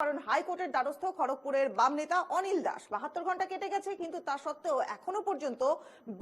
কারণ হাইকোর্টের দ্বারস্থ খড়গপুরের বাম নেতা অনিল দাস। বাহাত্তর ঘণ্টা কেটে গেছে, কিন্তু তা সত্ত্বেও এখনও পর্যন্ত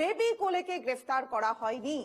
বেবি কোলেকে গ্রেফতার করা হয়নি।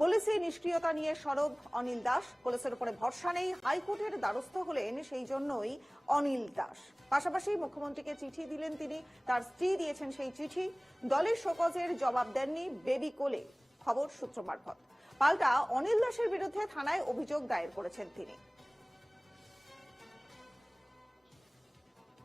পুলিশের নিষ্ক্রিয়তা নিয়ে সরব অনিল দাস। পুলিশের উপরে ভরসা নেই হাইকোর্টের দ্বারস্থ হলেন সেই জন্যই অনিল দাস। পাশাপাশি মুখ্যমন্ত্রীকে চিঠি দিলেন তিনি। তার স্ত্রী দিয়েছেন সেই চিঠি। দলের শোকজের জবাব দেননি বেবি কোলে। খবর সূত্র মারফত পাল্টা অনিল দাসের বিরুদ্ধে থানায় অভিযোগ দায়ের করেছেন তিনি।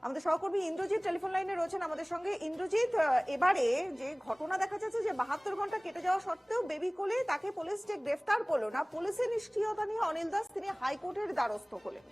আমাদের সহকর্মী ইন্দ্রজিৎ টেলিফোন লাইনে রয়েছেন আমাদের সঙ্গে। ইন্দ্রজিৎ এবারে যে ঘটনা দেখা যাচ্ছে যে বাহাত্তর ঘণ্টা কেটে যাওয়া সত্ত্বেও বেবি কোলে তাকে পুলিশ যে গ্রেফতার করল না, পুলিশের নিষ্ক্রিয়তা নিয়ে অনিল দাস তিনি হাইকোর্টের দ্বারস্থ হলেন।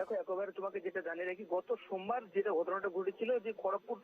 দেখো একেবারে তোমাকে যেটা জানিয়ে রাখি, গত সোমবার যেটা ঘটনাটা ঘটেছিল যে খড়গপুর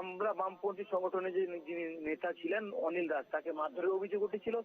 আমরা বামপন্থী সংগঠনে যে যিনি নেতা ছিলেন অনিল দাস, তাকে মারধরের অভিযোগ উঠেছিল।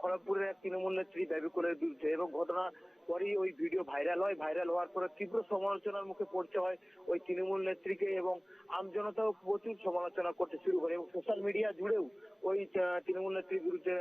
খড়গপুরের এক তৃণমূল নেত্রী বেবিকুলের বিরুদ্ধে এবং ঘটনা পরেই ওই ভিডিও ভাইরাল হয়। ভাইরাল হওয়ার পরে তীব্র সমালোচনার মুখে পড়তে হয় ওই তৃণমূল নেত্রীকে এবং আমজনতাও প্রচুর সমালোচনা করতে শুরু করে এবং সোশ্যাল মিডিয়া জুড়েও ওই তৃণমূল নেত্রীর বিরুদ্ধে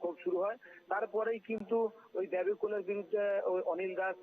ক্ষোভ শুরু হয়। তারপরেই কিন্তু ওই দেবীকুলের বিরুদ্ধে ওই অনিল দাস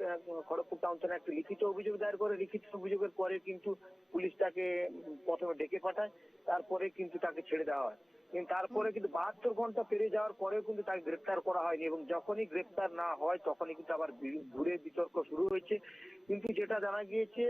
খড়গপুর টাউন থানায় একটা লিখিত অভিযোগ দায়ের করে। লিখিত অভিযোগের পরে কিন্তু পুলিশ তাকে প্রথমে ডেকে পাঠায়, তারপরে কিন্তু তাকে ছেড়ে দেওয়া হয়। তারপরে কিন্তু বাহাত্তর ঘণ্টা পেরিয়ে যাওয়ার পরেও কিন্তু তাকে গ্রেপ্তার করা হয়নি এবং যখনই গ্রেপ্তার না হয়, তখনই কিন্তু আবার ঘুরে বিতর্ক শুরু হয়েছে। কিন্তু যেটা জানা গিয়েছে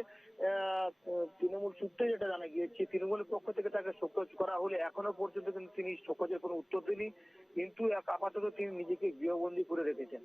সূত্রে যেটা জানা গিয়েছে তৃণমূলের পক্ষ থেকে তাকে শোকজ করা হলে এখনও পর্যন্ত কিন্তু তিনি শোকজের কোনো উত্তর দেননি। কিন্তু এক- আপাতত তিনি নিজেকে গৃহবন্দী করে রেখেছেন।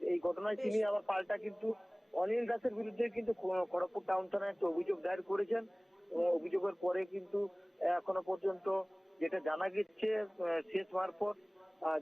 এই ঘটনায় তিনি আবার পাল্টা কিন্তু অনিল দাসের বিরুদ্ধে কিন্তু খড়গপুর টাউন থানায় একটা অভিযোগ দায়ের করেছেন। অভিযোগের পরে কিন্তু এখনও পর্যন্ত যেটা জানা গেছে শেষ মারফত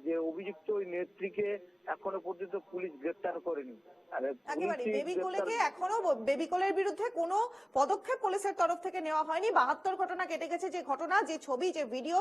যে অভিযুক্ত ওই নেত্রীকে এখনও পর্যন্ত পুলিশ গ্রেপ্তার করেনি। আর একেবারে বেবি গ্রেপ্তার- কোলেকে এখনও বেবি কোলের বিরুদ্ধে কোনো পদক্ষেপ পুলিশের তরফ থেকে নেওয়া হয়নি। বাহাত্তর ঘটনা কেটে গেছে যে ঘটনা যে ছবি যে ভিডিও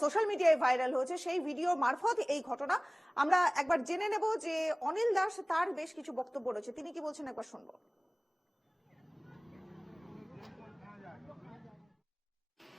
সোশ্যাল মিডিয়ায় ভাইরাল হয়েছে সেই ভিডিও মারফত এই ঘটনা। আমরা একবার জেনে নেব যে অনিল দাস তার বেশ কিছু বক্তব্য রয়েছে। তিনি কি বলছেন একবার শুনব।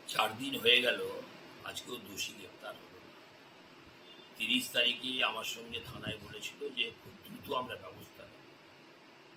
চার দিন হয়ে গেল আজকেও দোষী গ্রেপ্তার হলো। তিরিশ তারিখে আমার সঙ্গে থানায় বলেছিল যে খুব দ্রুত আমরা ব্যবস্থা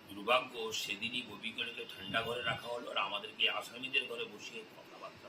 দুর্ভাগ্য সেদিনই ববিকলকে ঠান্ডা ঘরে রাখা হলো আর আমাদেরকে আসামিদের ঘরে বসিয়ে কথাবার্তা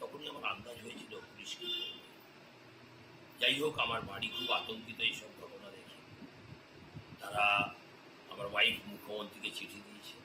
তখনই আমার আন্দাজ হয়েছিল পুলিশ কি করবে। যাই হোক, আমার বাড়ি খুব আতঙ্কিত এইসব ঘটনা দেখে। তারা আমার ওয়াইফ মুখ্যমন্ত্রীকে চিঠি দিয়েছে।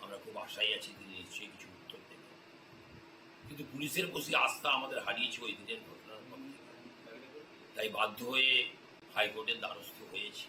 আমরা খুব আশায় আছি তিনি নিশ্চয়ই কিছু উত্তর দেবেন। কিন্তু পুলিশের প্রতি আস্থা আমাদের হারিয়েছে ওই দিনের থেকে। তাই বাধ্য হয়ে হাইকোর্টের দ্বারস্থ হয়েছে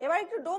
এবার একটু ডোম